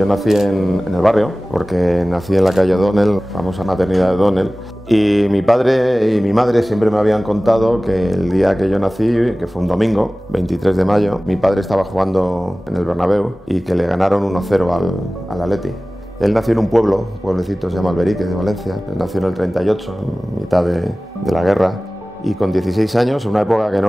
Yo nací en, el barrio, porque nací en la calle O'Donnell, famosa maternidad de O'Donnell, y mi padre y mi madre siempre me habían contado que el día que yo nací, que fue un domingo, 23 de mayo, mi padre estaba jugando en el Bernabéu y que le ganaron 1-0 al, al Atleti. Él nació en un pueblo, un pueblecito se llama Alberique de Valencia, Él nació en el 38, en mitad de, de la guerra, y con 16 años, en una época que no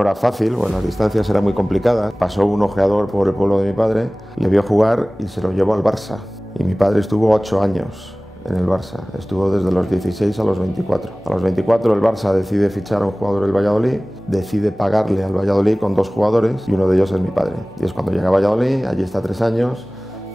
era fácil, bueno, las distancias eran muy complicadas, pasó un ojeador por el pueblo de mi padre, le vio jugar y se lo llevó al Barça. Y mi padre estuvo 8 años en el Barça, estuvo desde los 16 a los 24. A los 24 el Barça decide fichar a un jugador del Valladolid, decide pagarle al Valladolid con dos jugadores y uno de ellos es mi padre. Y es cuando llega a Valladolid, allí está tres años,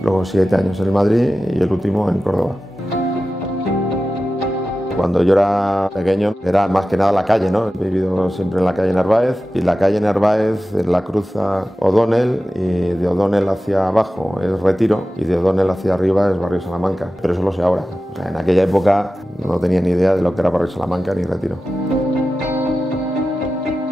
luego siete años en el Madrid y el último en Córdoba. Cuando yo era pequeño era más que nada la calle, ¿no? He vivido siempre en la calle Narváez y la calle Narváez la cruza O'Donnell y de O'Donnell hacia abajo es Retiro y de O'Donnell hacia arriba es Barrio Salamanca. Pero eso lo sé ahora. O sea, en aquella época no tenía ni idea de lo que era Barrio Salamanca ni Retiro.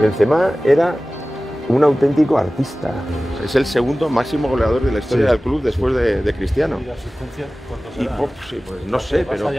Benzema era un auténtico artista. Es el segundo máximo goleador de la historia del club después de, Cristiano. ¿Y la asistencia sí, pues, no sé, pero,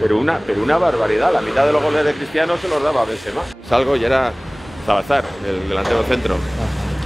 pero, una, pero una barbaridad. La mitad de los goles de Cristiano se los daba a Benzema. Salgo y era Zabazar, el delantero centro.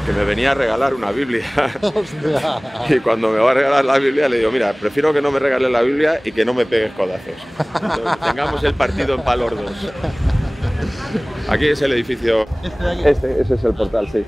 que me venía a regalar una Biblia. y cuando me va a regalar la Biblia le digo, mira, prefiero que no me regales la Biblia y que no me pegues codazos. tengamos el partido en palordos. Aquí es el edificio. Este, ese es el portal, sí.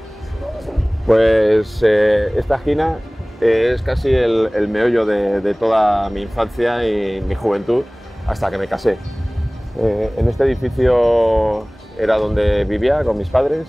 Pues eh, esta esquina es casi el, meollo de, toda mi infancia y mi juventud hasta que me casé. Eh, en este edificio era donde vivía con mis padres.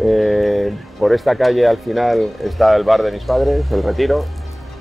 Eh, por esta calle al final está el bar de mis padres, el Retiro.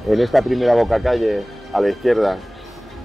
En esta primera boca calle a la izquierda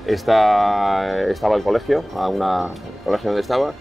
está, estaba el colegio, a una, el colegio donde estaba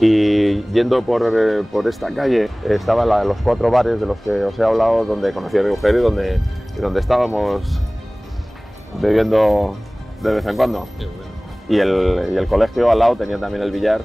y yendo por, por esta calle estaban los cuatro bares de los que os he hablado, donde conocí a mi mujer y donde, donde estábamos bebiendo de vez en cuando. Y, el, y el colegio al lado tenía también el billar.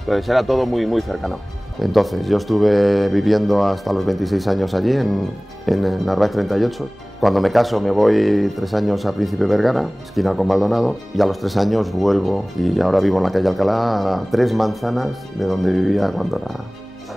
Entonces era todo muy, muy cercano. Entonces, yo estuve viviendo hasta los 26 años allí, en, en Narváez 38. Cuando me caso me voy tres años a Príncipe Vergara, esquina con Maldonado, y a los tres años vuelvo y ahora vivo en la calle Alcalá, a tres manzanas de donde vivía cuando era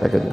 pequeño.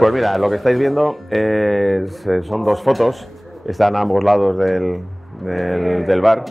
Pues mira, lo que estáis viendo son dos fotos, están a ambos lados del, del bar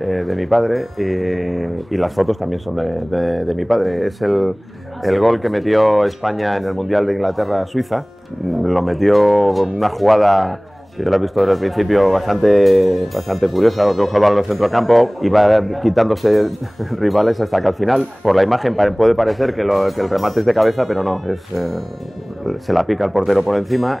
eh, de mi padre y, las fotos también son de, mi padre. Es el, el, gol que metió España en el Mundial de Inglaterra-Suiza. Lo metió con una jugada que yo lo he visto desde el principio bastante, bastante curiosa, que coge el balón centro campo y va quitándose rivales hasta que al final, por la imagen puede parecer que, lo, que el remate es de cabeza, pero no, es, eh, se la pica el portero por encima,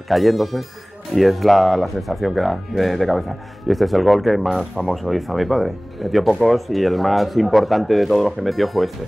cayéndose y es la, la sensación que da de, cabeza. Y este es el gol que más famoso hizo a mi padre. Metió pocos y el más importante de todos los que metió fue este.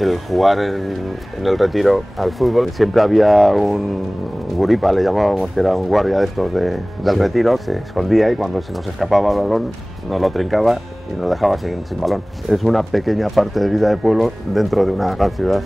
El jugar en, el retiro al fútbol, siempre había un guripa, le llamábamos, que era un guardia de estos del retiro, se escondía y cuando se nos escapaba el balón nos lo trincaba y nos dejaba sin, sin balón. Es una pequeña parte de vida de pueblo dentro de una gran ciudad.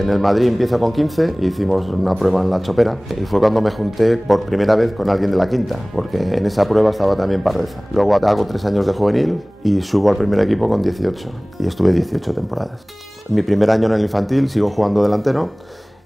En el Madrid empiezo con 15 e hicimos una prueba en la Chopera y fue cuando me junté por primera vez con alguien de la quinta, porque en esa prueba estaba también Pardeza. Luego hago tres años de juvenil y subo al primer equipo con 18 y estuve 18 temporadas. Mi primer año en el infantil sigo jugando delantero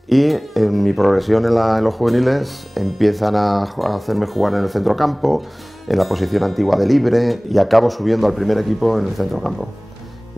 y en mi progresión en, los juveniles empiezan a, hacerme jugar en el centrocampo, en la posición antigua de libre y acabo subiendo al primer equipo en el centrocampo.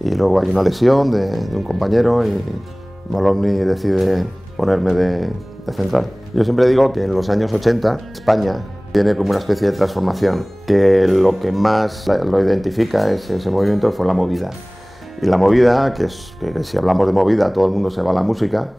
Y luego hay una lesión de, de un compañero y Maloney decide ponerme de, central. Yo siempre digo que en los años 80 España tiene como una especie de transformación, que lo que más lo identifica es ese movimiento fue la movida. Y la movida, que, es, que si hablamos de movida todo el mundo se va a la música,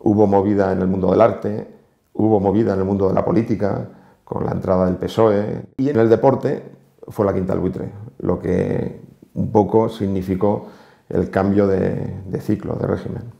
hubo movida en el mundo del arte, hubo movida en el mundo de la política, con la entrada del PSOE, y en el deporte fue la quinta al buitre, lo que un poco significó el cambio de ciclo, de régimen.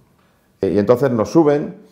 Y entonces nos suben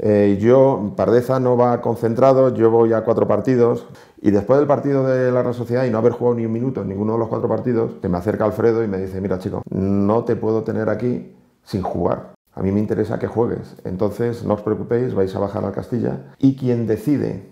Eh, yo, Pardeza no va concentrado, yo voy a cuatro partidos y después del partido de la Real Sociedad y no haber jugado ni un minuto en ninguno de los cuatro partidos, se me acerca Alfredo y me dice, mira chico, no te puedo tener aquí sin jugar. A mí me interesa que juegues. Entonces, no os preocupéis, vais a bajar a Castilla y quien decide,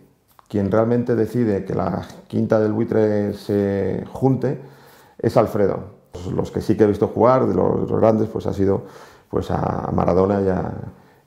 quien realmente decide que la quinta del buitre se junte, es Alfredo. Los que sí que he visto jugar, de los, grandes, pues ha sido pues a Maradona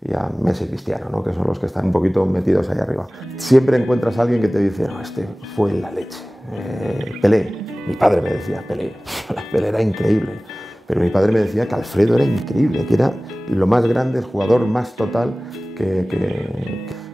y a, Messi Cristiano, ¿no? que son los que están un poquito metidos ahí arriba. Siempre encuentras a alguien que te dice, no, este fue la leche. Eh, Pelé, mi padre me decía, Pelé, Pelé era increíble. Pero mi padre me decía que Alfredo era increíble, que era lo más grande, el jugador más total que,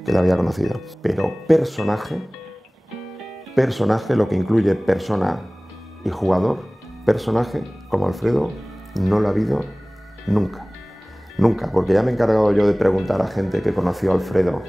que le había conocido. Pero personaje, personaje, lo que incluye persona y jugador, personaje como Alfredo, no lo ha habido nunca. Nunca, porque ya me he encargado yo de preguntar a gente que conoció a Alfredo,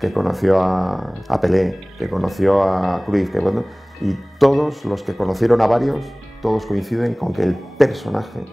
que conoció a, Pelé, que conoció a Cruz, que bueno, y todos los que conocieron a varios, todos coinciden con que el personaje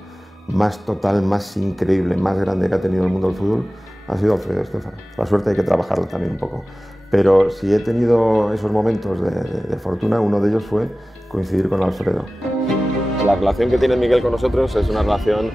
más total, más increíble, más grande que ha tenido el mundo del fútbol ha sido Alfredo Estefano. La suerte hay que trabajarlo también un poco. Pero si he tenido esos momentos de fortuna, uno de ellos fue coincidir con Alfredo. La relación que tiene Miguel con nosotros es una relación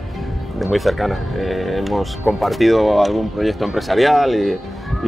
muy cercana. Eh, hemos compartido algún proyecto empresarial y,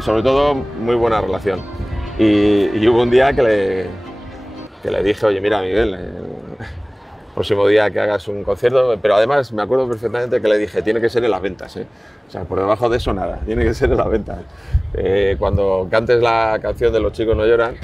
sobre todo muy buena relación. Y, hubo un día que le, que le dije, oye, mira Miguel, el próximo día que hagas un concierto, pero además me acuerdo perfectamente que le dije, tiene que ser en las ventas, ¿eh? o sea, por debajo de eso nada, tiene que ser en las ventas. Eh, cuando cantes la canción de Los chicos no lloran,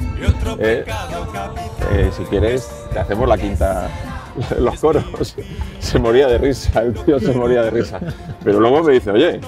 si quieres, te hacemos la quinta los coros. Se moría de risa, el tío se moría de risa. Pero luego me dice, oye,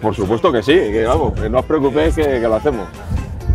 por supuesto que sí, que vamos, que no os preocupéis que, lo hacemos.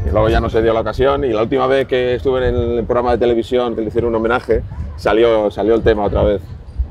Y luego ya no se dio la ocasión y la última vez que estuve en el programa de televisión que le hicieron un homenaje, salió, salió el tema otra vez.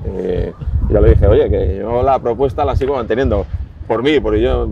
Eh, y yo le dije, oye, que yo la propuesta la sigo manteniendo por mí, porque yo...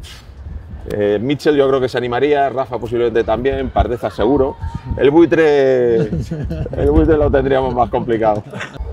Eh, Mitchell yo creo que se animaría, Rafa posiblemente también, Pardeza seguro. El buitre, el buitre lo tendríamos más complicado.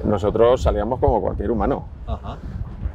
Nosotros salíamos como cualquier humano.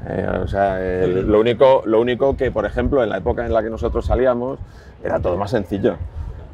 Eh, o sea, lo, único, lo único que, por ejemplo, en la época en la que nosotros salíamos, era todo más sencillo.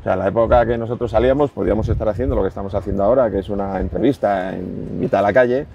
O sea, en la época que nosotros salíamos podíamos estar haciendo lo que estamos haciendo ahora, que es una entrevista en mitad de la calle,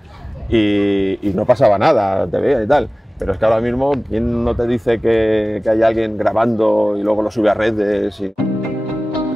y, y no pasaba nada, te veía y tal. Pero es que ahora mismo, ¿quién no te dice que, que hay alguien grabando y luego lo sube a redes? Y...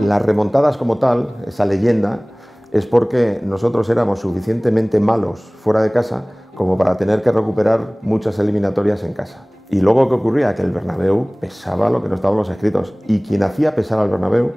Las remontadas como tal, esa leyenda, es porque nosotros éramos suficientemente malos fuera de casa como para tener que recuperar muchas eliminatorias en casa. Y luego, ¿qué ocurría? Que el Bernabéu pesaba lo que no estaban los escritos. Y quien hacía pesar al Bernabéu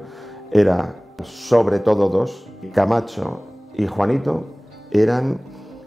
era, sobre todo dos, Camacho y Juanito, eran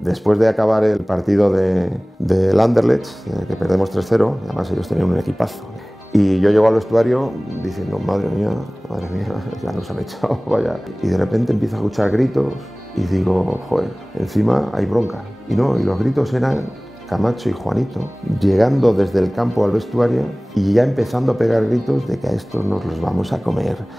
Después de acabar el partido de, de Anderlecht, eh, que perdemos 3-0, además ellos tenían un equipazo. Y yo llego al vestuario diciendo, madre mía, madre mía, ya nos han echado, vaya. Y de repente empiezo a escuchar gritos y digo, joder, encima hay bronca. Y no, y los gritos eran Camacho y Juanito, llegando desde el campo al vestuario y ya empezando a pegar gritos de que a estos nos los vamos a comer,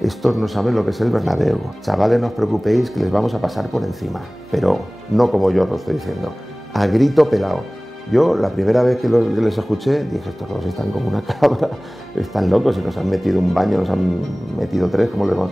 estos no saben lo que es el Bernabéu, chavales no os preocupéis que les vamos a pasar por encima, pero no como yo os lo estoy diciendo, a grito pelado. Yo la primera vez que, les escuché dije, estos dos están como una cabra, están locos y nos han metido un baño, nos han metido tres, como les va.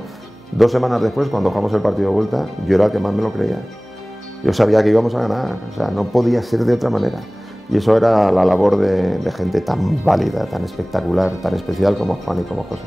Dos semanas después, cuando jugamos el partido de vuelta, yo era el que más me lo creía. Yo sabía que íbamos a ganar, o sea, no podía ser de otra manera. Y eso era la labor de, gente tan válida, tan espectacular, tan especial como Juan y como José.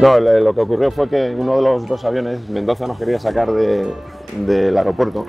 No, lo que ocurrió fue que uno de los dos aviones, Mendoza nos quería sacar del aeropuerto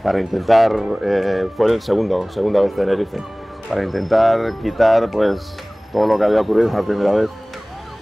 para intentar, eh, fue el segundo, segunda vez de Tenerife, para intentar quitar pues todo lo que había ocurrido la primera vez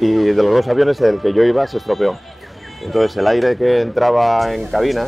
y de los dos aviones el que yo iba se estropeó. Entonces el aire que entraba en cabina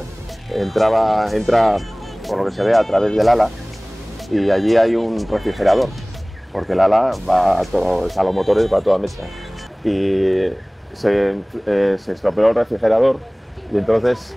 entraba, entra por lo que se ve a través del ala y allí hay un refrigerador porque el ala va a, todo, a los motores, va a toda mecha. Y se, eh, se estropeó el refrigerador y entonces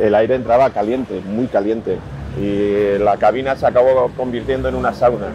el aire entraba caliente, muy caliente, y la cabina se acabó convirtiendo en una sauna.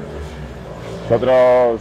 Nosotros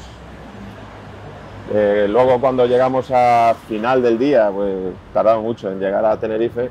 eh, luego cuando llegamos a final del día, pues mucho en llegar a Tenerife,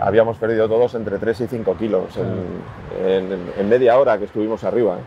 habíamos perdido todos entre 3 y 5 kilos en, media hora que estuvimos arriba. ¿eh?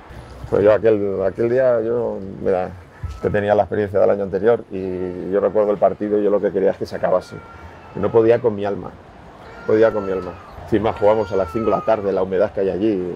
Pues yo aquel, aquel día, yo, tenía la experiencia del año anterior y yo recuerdo el partido y yo lo que quería es que se acabase. No podía con mi alma, podía con mi alma. Encima jugamos a las 5 de la tarde, la humedad que hay allí.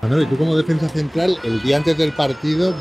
Manolo, y tú como defensa central, el día antes del partido, eh,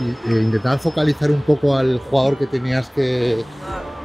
intentabas focalizar un poco al jugador que tenías que...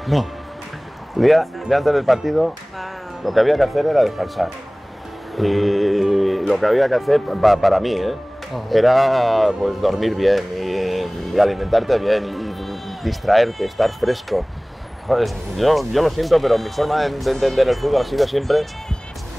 No, El día de antes del partido lo que había que hacer era descansar. Y lo que había que hacer, pa- para mí, ¿eh? era pues, dormir bien y, y alimentarte bien y distraerte, estar fresco. Yo, yo lo siento, pero mi forma de, de entender el fútbol ha sido siempre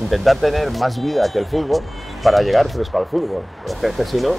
intentar tener más vida que el fútbol para llegar fresco al fútbol. Porque es que si no,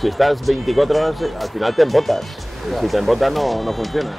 si estás 24 horas, al final te embotas. Si te embotas no, no funciona.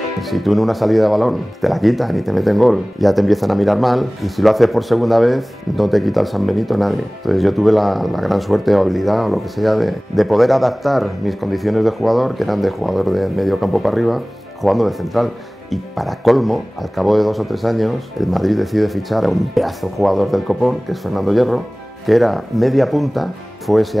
Si tú en una salida de balón te la quitan y te meten gol, ya te empiezan a mirar mal. Y si lo haces por segunda vez, no te quita el San Benito nadie. Entonces yo tuve la, la gran suerte o habilidad o lo que sea de, de poder adaptar mis condiciones de jugador, que eran de jugador de medio campo para arriba, jugando de central. Y para colmo, al cabo de dos o tres años, el Madrid decide fichar a un pedazo jugador del copón, que es Fernando Hierro, que era media punta, fue ese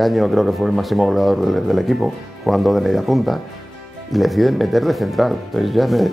año creo que fue el máximo goleador del, equipo, jugando de media punta, y le deciden meter de central. Entonces ya me,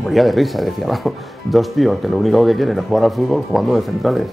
moría de risa, decía, vamos, dos tíos que lo único que quieren es jugar al fútbol jugando de centrales.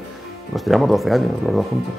Nos tiramos 12 años los dos juntos.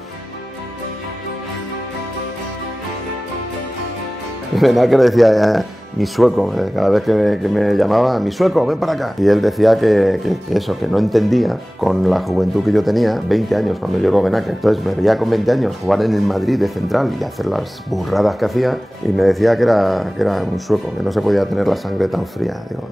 Benaker decía, eh, mi sueco, eh, cada vez que me, llamaba, mi sueco, ven para acá. Y él decía que, eso, que no entendía con la juventud que yo tenía, 20 años cuando llegó Benaker. Entonces me veía con 20 años jugar en el Madrid de central y hacer las burradas que hacía y me decía que era, que era un sueco, que no se podía tener la sangre tan fría. Digo,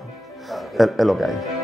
es, es lo que hay.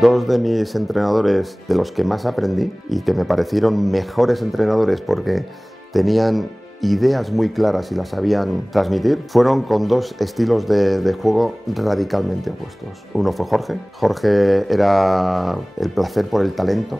Dos de mis entrenadores de los que más aprendí y que me parecieron mejores entrenadores porque tenían ideas muy claras y las sabían transmitir, fueron con dos estilos de, juego radicalmente opuestos. Uno fue Jorge. Jorge era el placer por el talento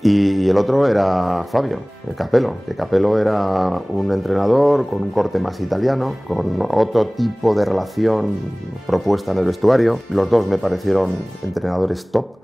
y el otro era Fabio, el Capello, Capello era un entrenador con un corte más italiano, con otro tipo de relación propuesta en el vestuario. Los dos me parecieron entrenadores top.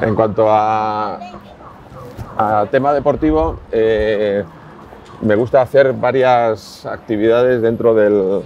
En cuanto a, a tema deportivo, eh, me gusta hacer varias actividades dentro del,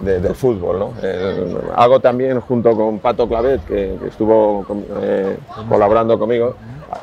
de- del fútbol. ¿no? El- hago también junto con Pato Clavet, que, que estuvo con- eh, colaborando conmigo,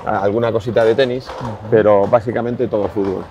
a- alguna cosita de tenis, pero básicamente todo fútbol.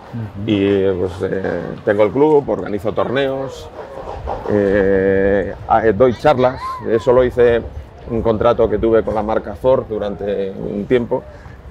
Y pues, eh, tengo el club, organizo torneos, eh, a- doy charlas, eso lo hice un contrato que tuve con la marca Ford durante un tiempo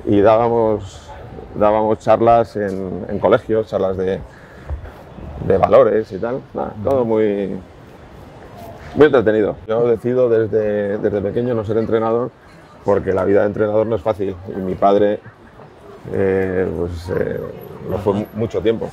y dábamos, dábamos charlas en, en colegios, charlas de, de valores y tal, Nada, todo muy, muy entretenido. Yo decido desde, desde pequeño no ser entrenador porque la vida de entrenador no es fácil y mi padre eh, pues, eh, lo fue mu- mucho tiempo.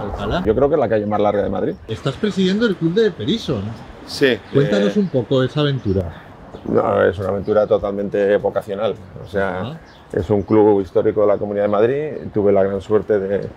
Alcalá. Yo creo que es la calle más larga de Madrid. Estás presidiendo el club de Perison. Sí. Cuéntanos un poco esa aventura. No, es una aventura totalmente vocacional. O sea. Es un club histórico de la Comunidad de Madrid. Tuve la gran suerte de,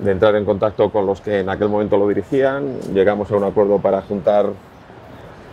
de entrar en contacto con los que en aquel momento lo dirigían. Llegamos a un acuerdo para juntar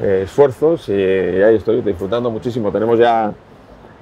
eh, esfuerzos y, ahí estoy disfrutando muchísimo. Tenemos ya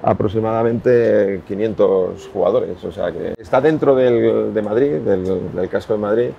aproximadamente 500 jugadores, o sea que está dentro del, de Madrid, del, del casco de Madrid,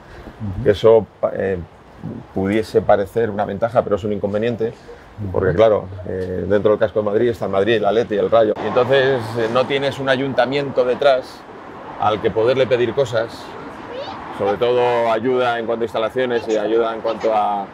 que eso eh, pudiese parecer una ventaja, pero es un inconveniente, porque claro, eh, dentro del casco de Madrid está Madrid, el Atleti el Rayo, y entonces eh, no tienes un ayuntamiento detrás al que poderle pedir cosas, sobre todo ayuda en cuanto a instalaciones y ayuda en cuanto a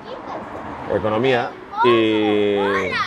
economía, y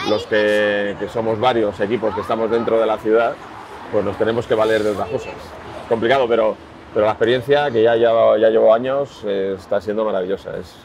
los que, que somos varios equipos que estamos dentro de la ciudad, pues nos tenemos que valer de otras cosas. Complicado, pero, pero la experiencia, que ya, llevo- ya llevo años, eh, está siendo maravillosa. Es,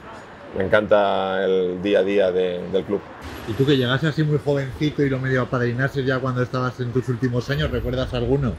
me encanta el día a día de- del club. Y tú que llegaste así muy jovencito y lo medio apadrinaste ya cuando estabas en tus últimos años, ¿recuerdas alguno?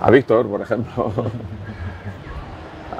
A Víctor, por ejemplo.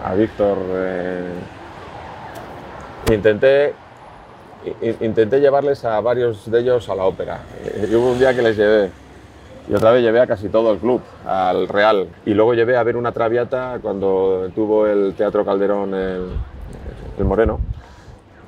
A Víctor. eh, intenté, intenté llevarles a varios de ellos a la ópera. Y hubo un día que les llevé. Y otra vez llevé a casi todo el club, al Real. Y luego llevé a ver una traviata cuando tuvo el Teatro Calderón el, el Moreno.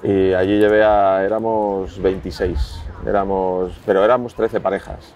Y allí llevé a. éramos 26. Éramos, pero éramos 13 parejas.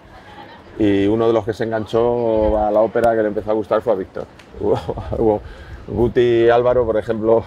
y uno de los que se enganchó a la ópera que le empezó a gustar fue a Víctor. Guti Álvaro, por ejemplo,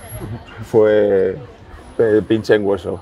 fue eh, pinche en hueso.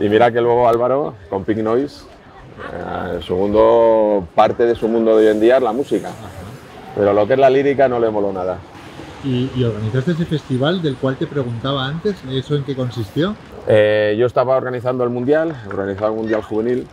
Y mira que luego Álvaro, con Pink Noise, eh, su mundo, parte de su mundo de hoy en día es la música. Pero lo que es la lírica no le moló nada. Y, organizaste ese festival del cual te preguntaba antes, ¿eso en qué consistió? Eh, yo estaba organizando el Mundial, organizaba el Mundial Juvenil,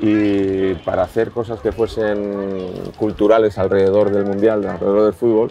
y para hacer cosas que fuesen culturales alrededor del Mundial, alrededor del fútbol,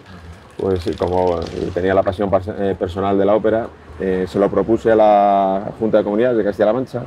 pues como tenía la pasión pas- eh, personal de la ópera, eh, se lo propuse a la Junta de Comunidades de Castilla-La Mancha,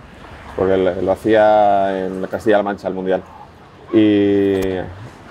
porque lo hacía en Castilla-La Mancha el Mundial. Y,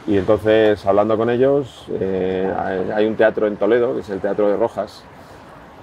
y entonces, hablando con ellos, eh, hay- un teatro en Toledo, que es el Teatro de Rojas,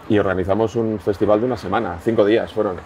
y organizamos un festival de una semana, cinco días fueron.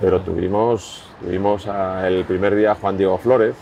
Pero tuvimos, tuvimos el primer día Juan Diego Flores,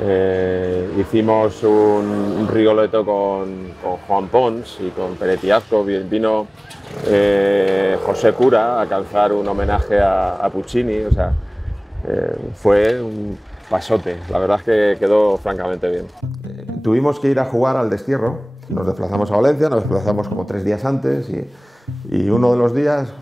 eh, hicimos un, un rigoletto con, con Juan Pons y con Peretiazco, Vi- vino eh, José Cura a calzar un homenaje a, a Puccini, o sea, eh, fue un pasote, la verdad es que quedó francamente bien. tuvimos que ir a jugar al destierro. Nos desplazamos a Valencia, nos desplazamos como tres días antes y, y uno de los días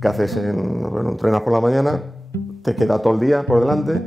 que haces en, bueno, entrenas por la mañana, te queda todo el día por delante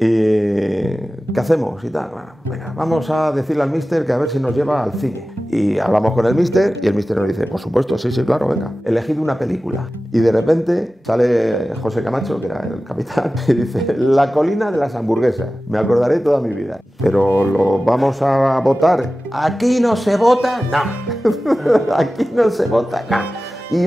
y ¿qué hacemos? Y tal, bueno, venga, vamos a decirle al mister que a ver si nos lleva al cine. Y hablamos con el mister y el mister nos dice, por supuesto, sí, sí, claro, venga, elegid una película. Y de repente sale José Camacho, que era el capitán, y dice, La colina de las hamburguesas. Me acordaré toda mi vida. Pero lo vamos a votar. Aquí no se vota, no. Aquí no se vota, no. Y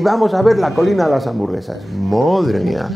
vamos a ver la colina de las hamburguesas. Madre mía.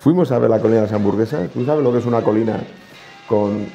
Fuimos a ver la colina de las hamburguesas. ¿Tú sabes lo que es una colina con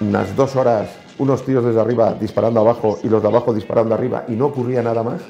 unas dos horas, unos tíos desde arriba disparando abajo y los de abajo disparando arriba y no ocurría nada más?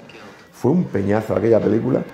Fue un peñazo aquella película.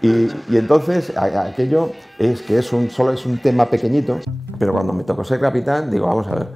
Y, y entonces aquello es que es un, solo es un tema pequeñito, pero cuando me tocó ser capitán, digo, vamos a ver,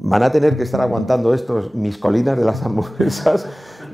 van a tener que estar aguantando estos mis colinas de las hamburguesas.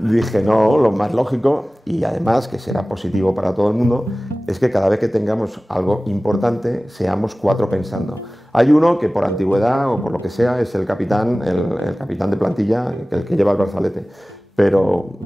Dije, no, lo más lógico y además que será positivo para todo el mundo es que cada vez que tengamos algo importante seamos cuatro pensando. Hay uno que por antigüedad o por lo que sea es el capitán, el, capitán de plantilla, el que lleva el brazalete. Pero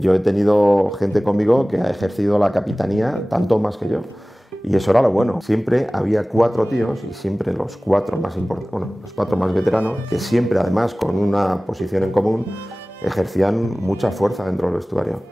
yo he tenido gente conmigo que ha ejercido la capitanía tanto más que yo. Y eso era lo bueno. Siempre había cuatro tíos y siempre los cuatro más bueno, los cuatro más veteranos, que siempre además con una posición en común ejercían mucha fuerza dentro del vestuario.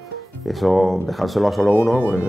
Eso, dejárselo a solo uno, pues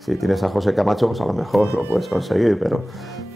si tienes a José Camacho, pues a lo mejor lo puedes conseguir, pero,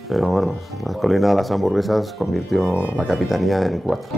pero bueno, la colina de las hamburguesas convirtió la capitanía en cuatro.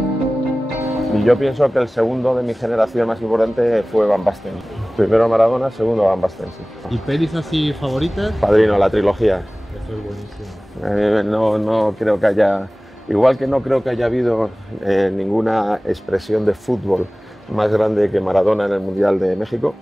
Y yo pienso que el segundo de mi generación más importante fue Van Basten. Primero Maradona, segundo Van Basten, sí. ¿Y pelis así favoritas? Padrino, la trilogía. Eso es buenísimo. Eh, no, no creo que haya, igual que no creo que haya habido eh, ninguna expresión de fútbol más grande que Maradona en el Mundial de México,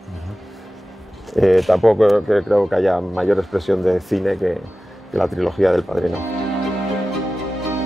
eh, tampoco creo que, haya mayor expresión de cine que, la trilogía del Padrino.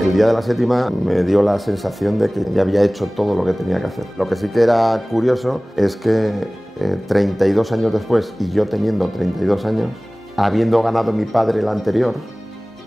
El día de la séptima me dio la sensación de que ya había hecho todo lo que tenía que hacer. Lo que sí que era curioso es que eh, 32 años después, y yo teniendo 32 años, habiendo ganado mi padre la anterior,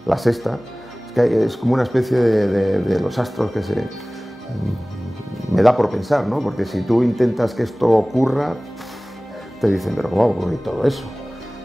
la sexta, es, que es como una especie de los astros que se... Me da por pensar, ¿no? Porque si tú intentas que esto ocurra, te dicen, pero ¿cómo va a ocurrir todo eso?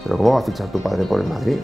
¿Pero cómo va a fichar tu padre por el Madrid?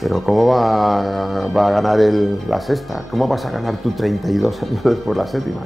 Pero ¿cómo va, a ganar la sexta? ¿Cómo vas a ganar tú 32 años después la séptima?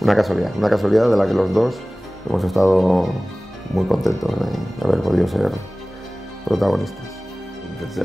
Una casualidad, una casualidad de la que los dos hemos estado muy contentos de, haber podido ser protagonistas.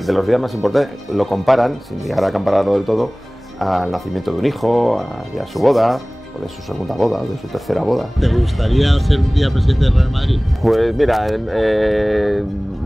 De los días más importantes, lo comparan, sin llegar a compararlo del todo, al nacimiento de un hijo, a, su boda, o de su segunda boda, o de su tercera boda. ¿Te gustaría ser un día presidente del Real Madrid? Pues mira, eh,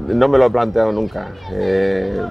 no me lo he planteado nunca. Eh,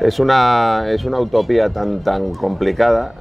es, una, es una utopía tan, tan complicada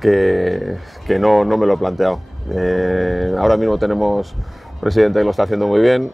que, que no, no me lo he planteado. Eh, ahora mismo tenemos un presidente que lo está haciendo muy bien,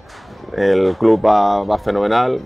el club va, va fenomenal,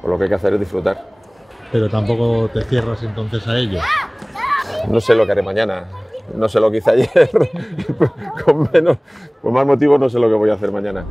pues lo que hay que hacer es disfrutar. Pero tampoco te cierras entonces a ello. No sé lo que haré mañana, no sé lo que hice ayer, con menos, con más motivos no sé lo que voy a hacer mañana.